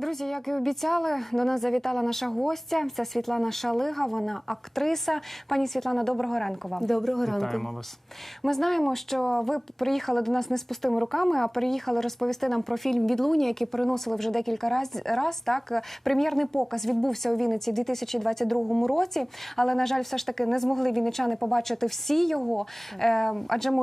Друзі, як і обіцяли, до нас завітала наша гостя. Це Світлана Шалига. Вона актриса. Пані Світлана, доброго ранку вам. Доброго ранку. Вітаємо вас. Ми знаємо, що ви приїхали до нас не з пустими руками, а приїхали розповісти нам про фільм Відлуння, який переносили вже декілька раз. раз так прем'єрний показ відбувся у Вінниці в 2022 році. Але на жаль, все ж таки не змогли вінничани побачити всі його. Е, адже ми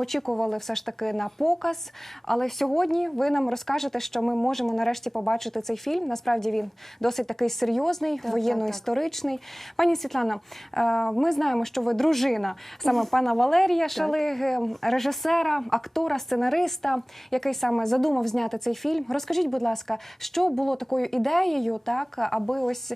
очікували все ж таки на показ. Але сьогодні ви нам розкажете, що ми можемо нарешті побачити цей фільм. Насправді він досить такий серйозний, так, воєнно-історичний. Пані Світлана, е, ми знаємо, що ви дружина саме пана Валерія Шалиги, режисера, актора, сценариста, який саме задумав зняти цей фільм. Розкажіть, будь ласка, що було такою ідеєю, так аби ось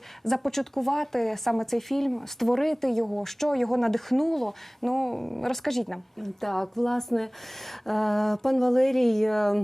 започаткувати саме цей фільм, створити його, що його надихнуло? Ну розкажіть нам. Так, власне, е, пан Валерій е,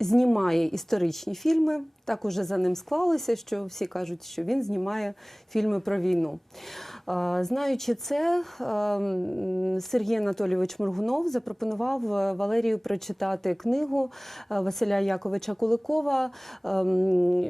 знімає історичні фільми. Так уже за ним склалося, що всі кажуть, що він знімає фільми про війну. Знаючи це, е, Сергій Анатолійович Моргунов запропонував е, Валерію прочитати книгу е, Василя Яковича Куликова ем,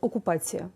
Окупація.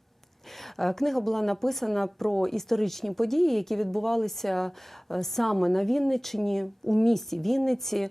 Е, Книга була написана про історичні події, які відбувалися е, саме на Вінниччині, у місті Вінниці е,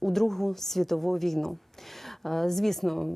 у Другу світову війну. Звісно,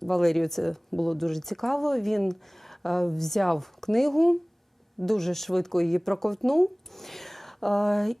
Валерію це було дуже цікаво. Він взяв книгу, дуже швидко її проковтнув.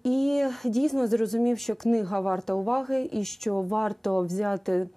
І дійсно зрозумів, що книга варта уваги і що варто взяти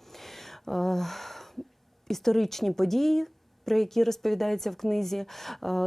історичні події, про які розповідається в книзі, е,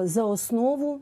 за основу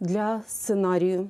для сценарію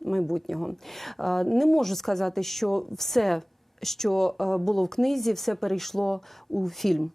майбутнього. Е, Не можу сказати, що все. Що е, було в книзі, все перейшло у фільм,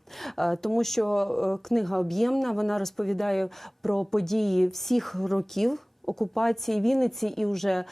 тому що книга об'ємна, вона розповідає про події всіх років окупації Вінниці і вже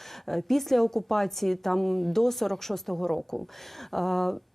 після окупації, там до 46-го року.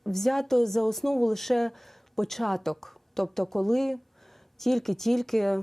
Взято за основу лише початок, тобто коли тільки-тільки е,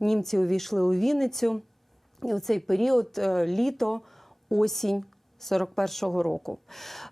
німці увійшли у Вінницю, і у цей період е, літо, осінь. 41-го року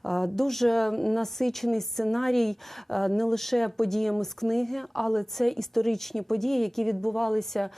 Е, дуже насичений сценарій не лише подіями з книги, але це історичні події, які відбувалися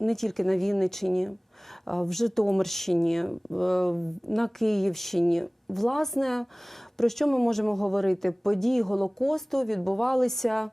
не тільки на Вінниччині, в Житомирщині, на Київщині. Власне, про що ми можемо говорити? Події Голокосту відбувалися,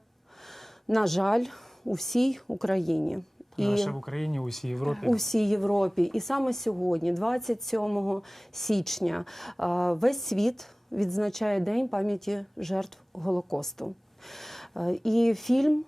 на жаль, у всій Україні. І лише в Україні, у всій Європі. У всій Європі. І саме сьогодні, 27 січня, весь світ відзначає День пам'яті жертв Голокосту. І фільм,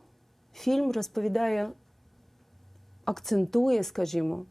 фільм розповідає, акцентує, скажімо,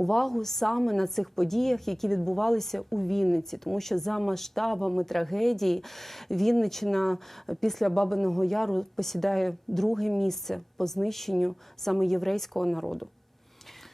увагу саме на цих подіях, які відбувалися у Вінниці, тому що за масштабами трагедії Вінниччина після Бабиного Яру посідає друге місце по знищенню саме єврейського народу.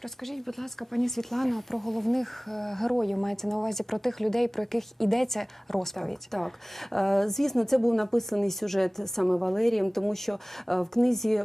Розкажіть, будь ласка, пані Світлана, про головних е, героїв мається на увазі про тих людей, про яких йдеться розповідь. Так, Е, звісно, це був написаний сюжет саме Валерієм, тому що е, в книзі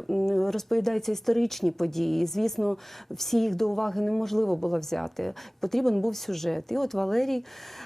розповідаються історичні події. Звісно, всі їх до уваги неможливо було взяти. Потрібен був сюжет. І от Валерій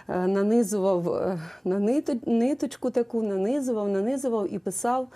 нанизував на ниточку таку, нанизував, нанизував і писав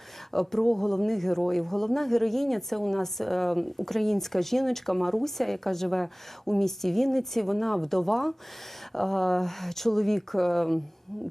про головних героїв. Головна героїня це у нас українська жіночка Маруся, яка живе у місті Вінниці. Вона вдова. Е, Чоловік е,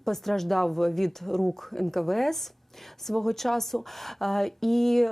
постраждав від рук НКВС свого часу. Е, І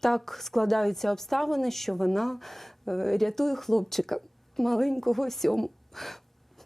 так складаються обставини, що вона рятує хлопчика маленького сьому.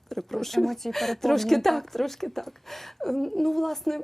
Перепрошую. Емоції. Трошки так, трошки так. Ем, Ну, власне,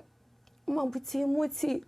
мабуть, ці емоції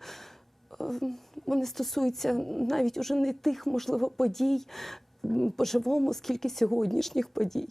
ем, вони стосуються навіть уже не тих, можливо, подій по-живому, скільки сьогоднішніх подій.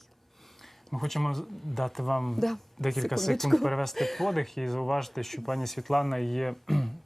Ми хочемо дати вам Да, декілька секундочку. секунд перевести подих і зауважити, що пані Світлана є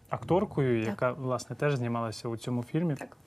акторкою, яка власне теж знімалася у цьому фільмі. Так.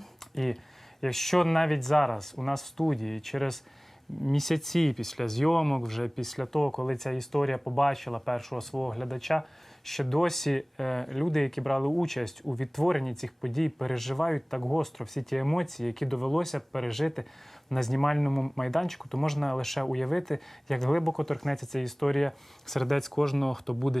І якщо навіть зараз у нас в студії через місяці після зйомок, вже після того, коли ця історія побачила першого свого глядача, ще досі е, люди, які брали участь у відтворенні цих подій, переживають так гостро всі ті емоції, які довелося пережити на знімальному майданчику, то можна лише уявити, як глибоко торкнеться ця історія сердець кожного, хто буде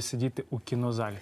сидіти у кінозалі.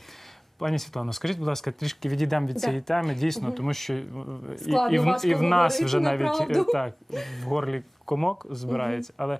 Пані Світлано, скажіть, будь ласка, трішки відійдемо від Да. цієї теми, дійсно, тому що е, і, і, в, і в нас вже навіть е, так в горлі комок збирається. Але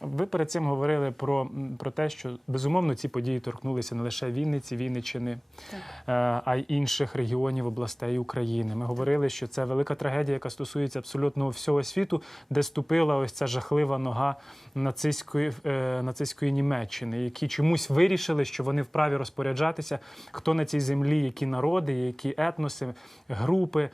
ви перед цим говорили про, про те, що безумовно ці події торкнулися не лише Вінниці, Вінниччини, Так. а й інших регіонів областей України. Ми говорили, що це велика трагедія, яка стосується абсолютно всього світу, де ступила ось ця жахлива нога нацистської, е, нацистської Німеччини, які чомусь вирішили, що вони вправі розпоряджатися, хто на цій землі, які народи, які етноси, групи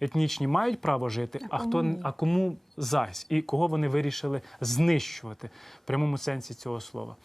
етнічні мають право жити, а, А хто кому ні? а кому зась, і кого вони вирішили знищувати в прямому сенсі цього слова.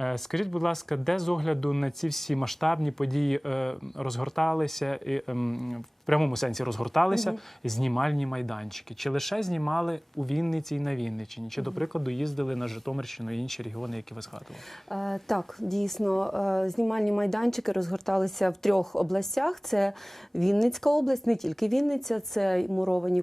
Е, Скажіть, будь ласка, де з огляду на ці всі масштабні події е, розгорталися і ем, в прямому сенсі розгорталися Мгм. знімальні майданчики? Чи лише знімали у Вінниці і на Вінниччині? Чи, до прикладу, їздили на Житомирщину і інші регіони, які ви згадували? Е, Так, дійсно, е, знімальні майданчики розгорталися в трьох областях: це Вінницька область, не тільки Вінниця, це і муровані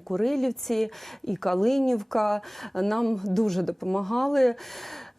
Курилівці, і Калинівка. Нам дуже допомагали.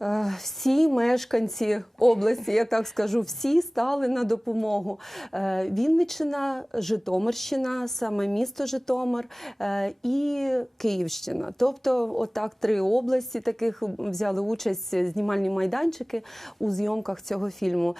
Е, Всі мешканці області, я так скажу, всі стали на допомогу. Е, Вінниччина, Житомирщина, саме місто Житомир е, і Київщина. Тобто, отак три області таких взяли участь знімальні майданчики у зйомках цього фільму.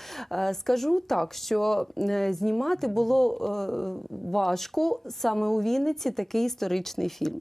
Скажу так, що знімати було важко саме у Вінниці такий історичний фільм.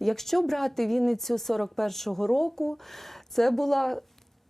Якщо брати Вінницю 41-го року, це була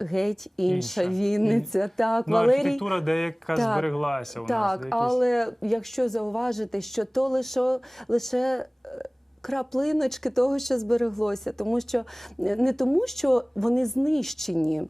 геть інша, Інша. Вінниця. Так, Ну, Валерій. архітектура деяка Так, збереглася у. Так, якісь- але якщо зауважити, що то лише, лише е, краплиночки того, що збереглося, тому що е, не тому, що вони знищені,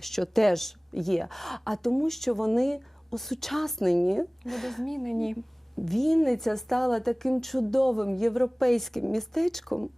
що теж є, а тому, що вони осучаснені. Видозмінені. Вінниця стала таким чудовим європейським містечком.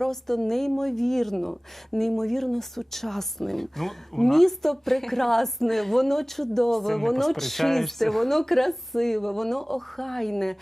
Просто неймовірно, неймовірно сучасним. Ну, нас- Місто прекрасне, воно чудове, воно чисте, воно красиве, воно охайне.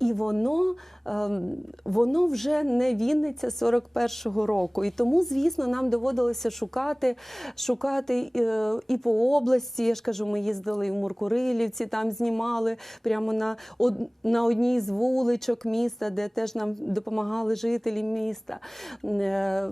І воно, ем, воно вже не Вінниця 41-го року. І тому, звісно, нам доводилося шукати, шукати е, і по області. Я ж кажу, ми їздили і в Муркурилівці, там знімали прямо на, од, на одній з вуличок міста, де теж нам допомагали жителі міста. Е,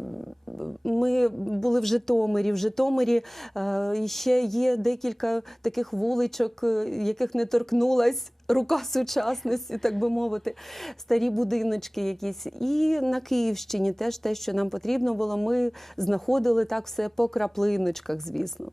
Ми були в Житомирі. В Житомирі е, ще є декілька таких вуличок, е, яких не торкнулась. Рука сучасності, так би мовити, старі будиночки якісь. І на Київщині теж те, що нам потрібно було, ми знаходили так все по краплиночках, звісно.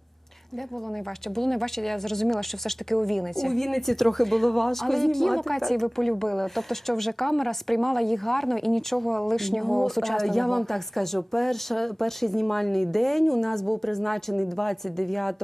Де було найважче? Було найважче, я зрозуміла, що все ж таки у Вінниці. У Вінниці трохи було важко Але які знімати. локації так. ви полюбили? Тобто, що вже камера сприймала їх гарно і нічого лишнього Ну, е, сучасного. Я вам так скажу. Перша, перший знімальний день у нас був призначений 29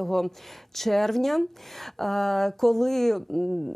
червня, е, коли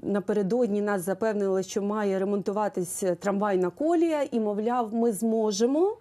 напередодні нас запевнили, що має ремонтуватись трамвайна колія, і мовляв, ми зможемо.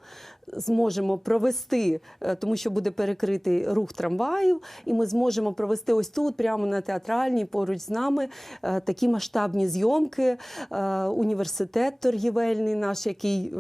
Зможемо провести, е, тому що буде перекритий рух трамваїв, і ми зможемо провести ось тут, прямо на театральній, поруч з нами, е, такі масштабні зйомки. Е, Університет торгівельний наш, який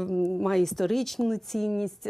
має історичну цінність.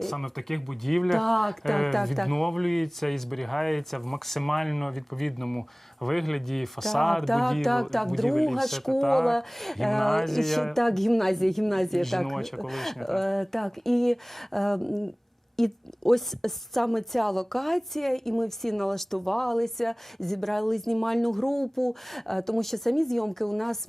Саме в таких будівлях Так, так, так, відновлюється і зберігається в максимально відповідному вигляді фасад, так, будівель, так, так, друга все школа, так. гімназія, і ще, так, гімназія, гімназія, жіноча, так. колишня. Так. Так, і, е, м, і ось саме ця локація, і ми всі налаштувалися, зібрали знімальну групу, е, тому що самі зйомки у нас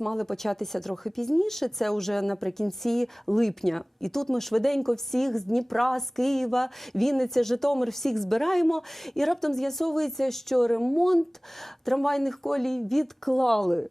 мали початися трохи пізніше. Це вже наприкінці липня. І тут ми швиденько всіх з Дніпра, з Києва, Вінниця, Житомир, всіх збираємо. І раптом з'ясовується, що ремонт трамвайних колій відклали.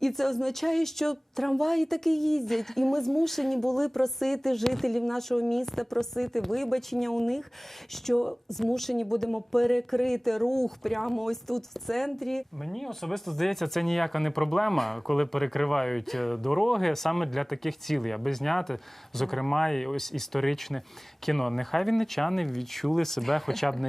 І це означає, що трамваї таки їздять. І ми змушені були просити жителів нашого міста, просити вибачення у них, що змушені будемо перекрити рух прямо ось тут в центрі. Мені особисто здається, це ніяка не проблема, коли перекривають е, дороги саме для таких цілей, аби зняти, зокрема, і ось історичне кіно. Нехай вінничани відчули себе хоча б на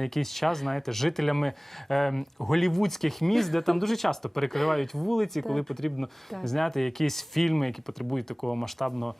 якийсь час, знаєте, жителями е, голівудських міст, де там дуже часто перекривають вулиці, коли Так. потрібно Так. зняти якісь фільми, які потребують такого масштабного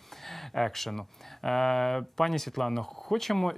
екшену. Е, пані Світлано, хочемо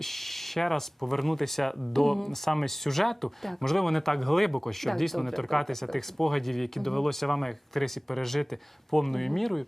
ще раз повернутися до Мгм. саме сюжету, Так. можливо, не так глибоко, щоб Так, дійсно не торкатися добре, тих добре. спогадів, які довелося вам як актрисі пережити повною мірою.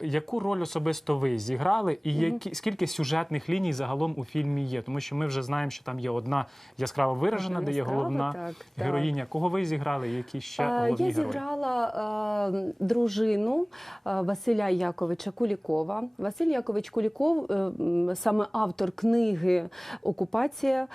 Яку роль особисто ви зіграли, і які скільки сюжетних ліній загалом у фільмі є? Тому що ми вже знаємо, що там є одна яскраво виражена, де є головна так, так. героїня. Кого ви зіграли? Які ще Е, головні Я герої? зіграла е, дружину е, Василя Яковича Кулікова. Василь Якович Куліков, е, саме автор книги Окупація, е,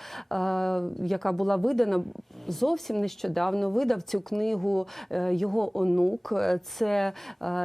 яка була видана зовсім нещодавно. Видав цю книгу е, його онук. Е, Це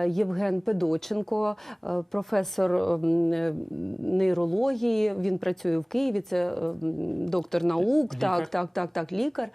Євген Педоченко, професор нейрології. Він працює в Києві. Це доктор наук. Лікар. Так, так, так, так, лікар.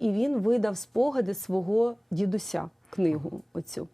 І він видав спогади свого дідуся. Книгу оцю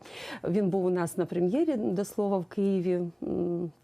він був у нас на прем'єрі до слова в Києві.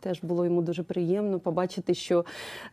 Теж було йому дуже приємно побачити, що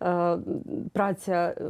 е, праця е,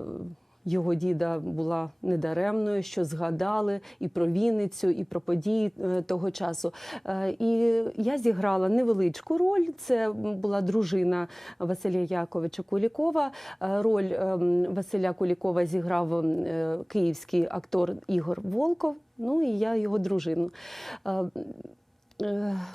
його діда була недаремною, що згадали і про Вінницю, і про події е, того часу. Е, І я зіграла невеличку роль. Це була дружина Василя Яковича Кулікова. Е, Роль ем, Василя Кулікова зіграв е, київський актор Ігор Волков. Ну і я його дружину.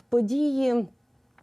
Події.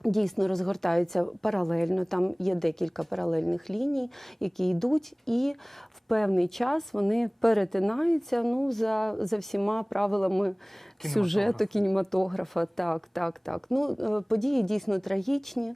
Дійсно розгортаються паралельно. Там є декілька паралельних ліній, які йдуть, і в певний час вони перетинаються ну, за, за всіма правилами сюжету кінематографа. Так, так, так. Ну, е, події дійсно трагічні.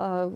Е,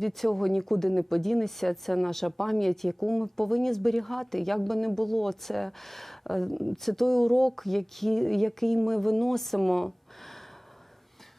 Від цього нікуди не подінешся. Це наша пам'ять, яку ми повинні зберігати. Як би не було, це, е, це той урок, який, який ми виносимо.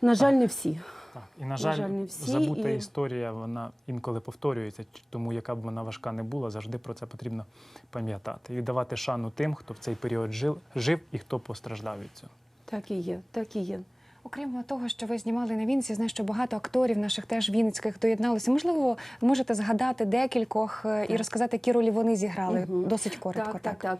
На жаль, не всі. Так, і на жаль, жаль, не всі, забута і- історія, вона інколи повторюється, тому яка б вона важка не була, завжди про це потрібно пам'ятати. І давати шану тим, хто в цей період жив, жив і хто постраждав від цього. Так і є, так і є. Окрім того, що ви знімали на Вінниці, знаю, що багато акторів наших теж вінницьких доєдналися. Можливо, можете згадати декількох е, і розказати, які ролі вони зіграли Мгм. досить коротко. Так, так,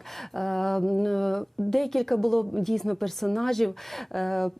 так. Е, Декілька було дійсно персонажів, е,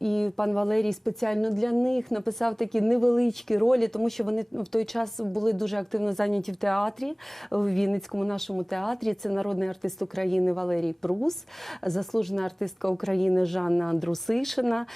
і пан Валерій спеціально для них написав такі невеличкі ролі, тому що вони в той час були дуже активно зайняті в театрі, в Вінницькому нашому театрі. Це народний артист України Валерій Прус, заслужена артистка України Жанна Андрусишина, е,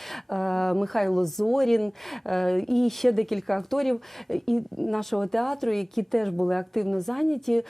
Михайло Зорін е, і ще декілька акторів і нашого театру, які теж були активно зайняті е,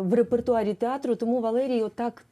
в репертуарі театру. Тому Валерій отак.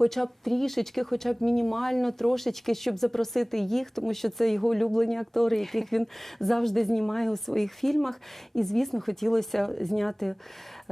Хоча б трішечки, хоча б мінімально, трошечки, щоб запросити їх, тому що це його улюблені актори, яких він завжди знімає у своїх фільмах. І, звісно, хотілося зняти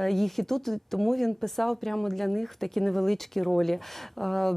їх і тут, тому він писав прямо для них такі невеличкі ролі. Е,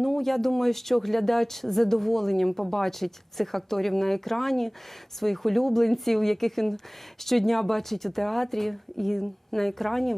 Ну, я думаю, що глядач з задоволенням побачить цих акторів на екрані, своїх улюбленців, яких він щодня бачить у театрі. І на екрані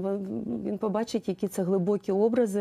він- побачить, які це глибокі образи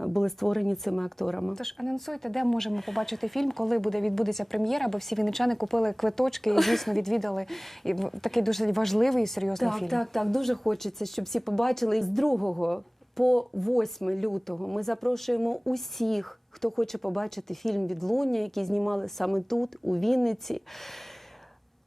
е, були створені цими акторами. Тож анонсуйте, де можемо побачити фільм, коли буде відбудеться прем'єра, бо всі вінничани купили квиточки і дійсно відвідали і такий дуже важливий і серйозний Так, фільм. так, так. Дуже хочеться, щоб всі побачили. З 2 по 8 лютого ми запрошуємо усіх, хто хоче побачити фільм Відлуння, який знімали саме тут, у Вінниці,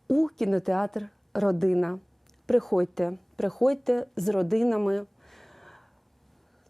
у кінотеатр Родина. Приходьте, приходьте з родинами.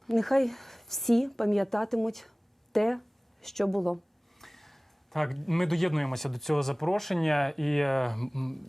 Нехай всі пам'ятатимуть те, що було. Так, ми доєднуємося до цього запрошення, і е,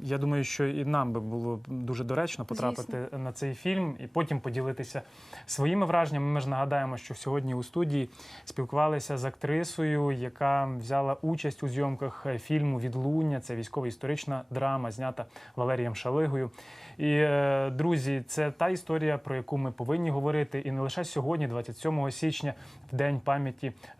я думаю, що і нам би було дуже доречно потрапити на цей фільм і потім поділитися своїми враженнями. Ми ж нагадаємо, що сьогодні у студії спілкувалися з актрисою, яка взяла участь у зйомках е, фільму Відлуння. Це військово-історична драма, знята Валерієм Шалигою. І е, друзі, це та історія, про яку ми повинні говорити, і не лише сьогодні, 27 січня, в день пам'яті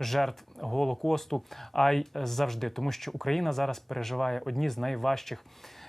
жертв Голокосту, а й завжди, тому що Україна зараз переживає одні з найважчих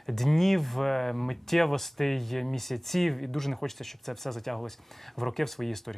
днів, е, миттєвостей, місяців, і дуже не хочеться, щоб це все затягувалось в роки в своїй історії.